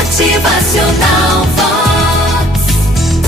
Motivacional.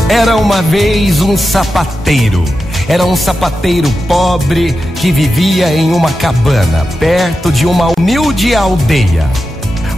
Era uma vez um sapateiro. Era um sapateiro pobre que vivia em uma cabana, perto de uma humilde aldeia.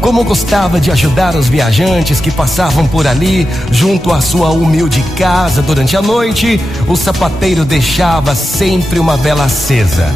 Como gostava de ajudar os viajantes que passavam por ali, junto à sua humilde casa durante a noite, o sapateiro deixava sempre uma vela acesa.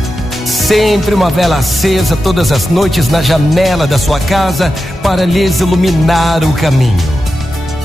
Sempre uma vela acesa todas as noites na janela da sua casa para lhes iluminar o caminho.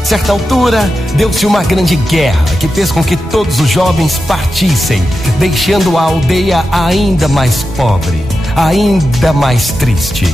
Certa altura, deu-se uma grande guerra que fez com que todos os jovens partissem, deixando a aldeia ainda mais pobre, ainda mais triste.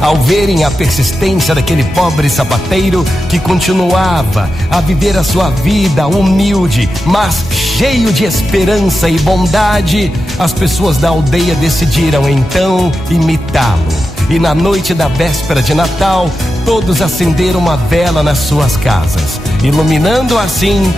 Ao verem a persistência daquele pobre sapateiro que continuava a viver a sua vida humilde, mas cheio de esperança e bondade, as pessoas da aldeia decidiram então imitá-lo. E na noite da véspera de Natal, todos acenderam uma vela nas suas casas, iluminando assim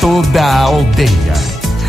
toda a aldeia.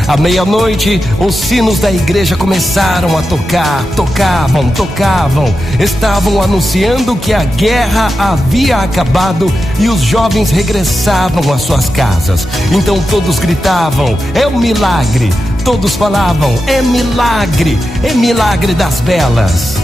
À meia-noite, os sinos da igreja começaram a tocar, tocavam, tocavam. Estavam anunciando que a guerra havia acabado e os jovens regressavam às suas casas. Então todos gritavam: É um milagre! Todos falavam: É milagre! É milagre das velas!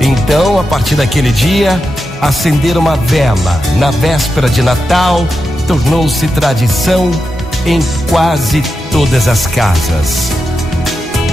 Então, a partir daquele dia, acender uma vela na véspera de Natal tornou-se tradição em quase todas as casas.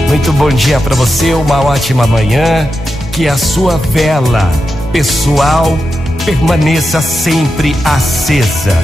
Muito bom dia para você, uma ótima manhã. Que a sua vela pessoal permaneça sempre acesa.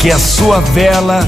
Que a sua vela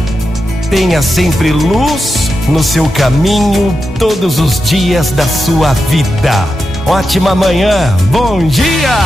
tenha sempre luz no seu caminho todos os dias da sua vida. Ótima manhã, bom dia!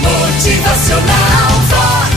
Motivacional Vox.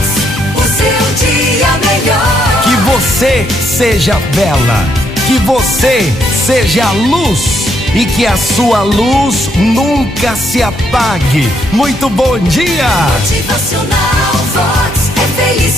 O seu dia melhor. Que você seja vela, que você seja luz e que a sua luz nunca se apague. Muito bom dia! Motivacional Vox. É felicidade,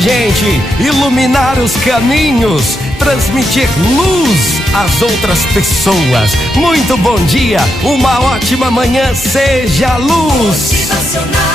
Gente, iluminar os caminhos, transmitir luz às outras pessoas. Muito bom dia, uma ótima manhã, seja luz. Motivacional